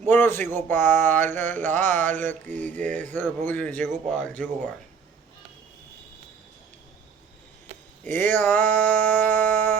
બોલો શ્રી ગોપાલ, લાલ કી જય સર ભગવતી જય ગોપાલ જય ગોપાલ. એ આ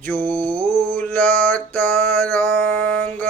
ઝૂલતા તરંગ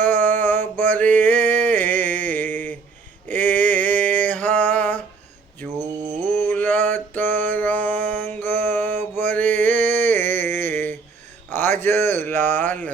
બરે એ હા ઝૂલત તરંગ બરે આજ લાલ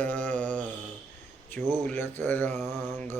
ઝૂલત રંગ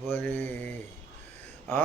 બરે આ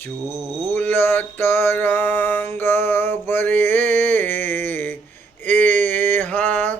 ઝૂલત રંગ ભરે એ હા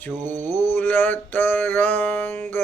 ઝૂલત રંગ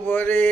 ભરે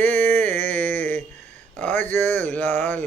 આજ લાલ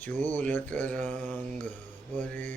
ઝૂલત રંગ ભરે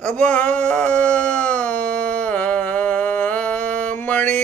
અબા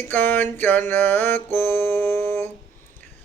મણિકાંચન કો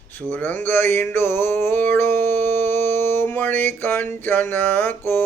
સુરંગ હિંડોળો મણિકાંચન કો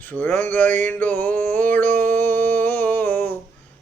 સુરંગ હિંડોળો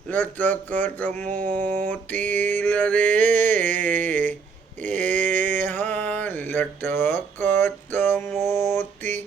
લતકટ મોતી રે એ હા લટકત મોતી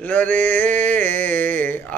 લરે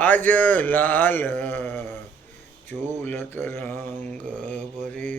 આજ લાલ ઝૂલત રંગ ભરે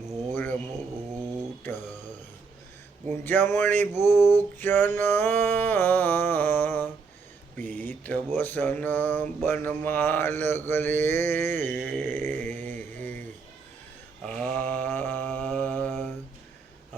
મોર મુગુટ ગુંજામણી ભૂક્ષણ પીત બસન બનમાલ ગલે આ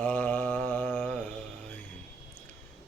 આય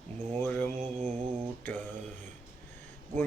મોર મુગુટ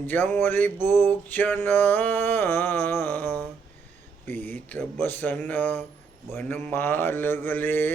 ગુંજામલી ભૂક્ષણ પીત બસન બનમાલ ગલે.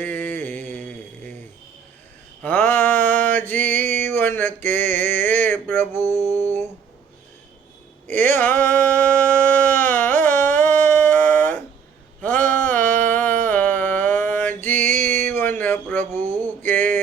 હા, જીવન કે પ્રભુ. એ હા, જીવન પ્રભુ કે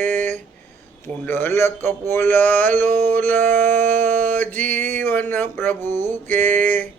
કુંડલ કપોલા લોલ જીવન પ્રભુ કે.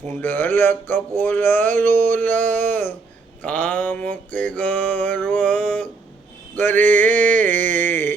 કુંડલ કપોલ લોલ કામ કે ગર્વ કરે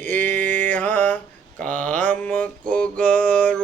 એ હા. કામ કો ગર્વ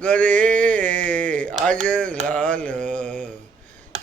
કરે આજ લાલ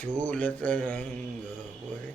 ઝૂલત રંગ ભરે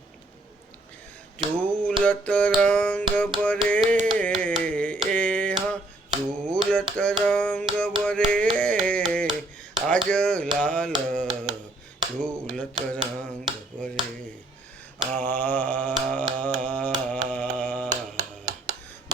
चूलतरंग बरे झूलत रंग बरे। आज लाल चूलतरंग बरे। आ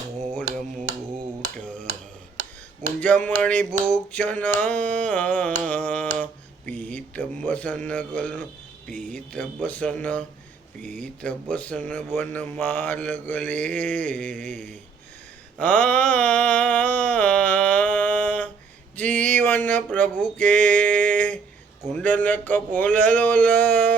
मोर मूट गुंजमणी भूक्षणा पीत बसन गल पीत बसन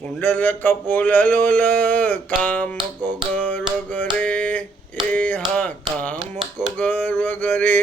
ઝૂલત રંગ ભરે એ હા ઝૂલત રંગ ભરે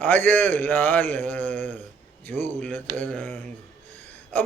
આજ લાલ ઝૂલત રંગ ભરે આ મોર મુટ ગુંજમણી ભૂક્ષણ પીત બસન ગલ પીત બસન પીત બસન વન માલ ગલે આ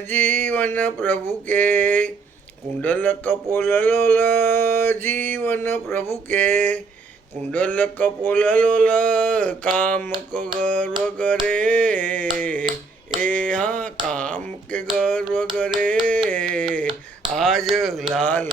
જીવન પ્રભુ કે, કુંડલ કપોલ લોલ જીવન પ્રભુ કે, કુંડલ કપોલ લોલ કામ ગર્વ કરે એ હા, કામ કે ગર્વ કરે આજ લાલ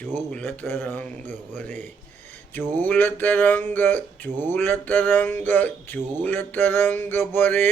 ઝૂલત રંગ अब ચૂલ તરંગ ચૂલ તરંગ ચૂલ તરંગ ભરે.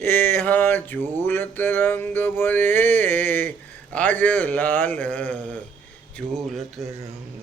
એ હા, ચૂલ તરંગ ભરે. આજ લાલ ચૂલ તરંગ.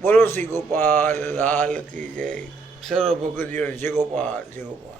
બોલો શ્રી ગોપાલ, લાલ કી જય. સર્વ ભગતીઓને જય ગોપાલ જય ગોપાલ.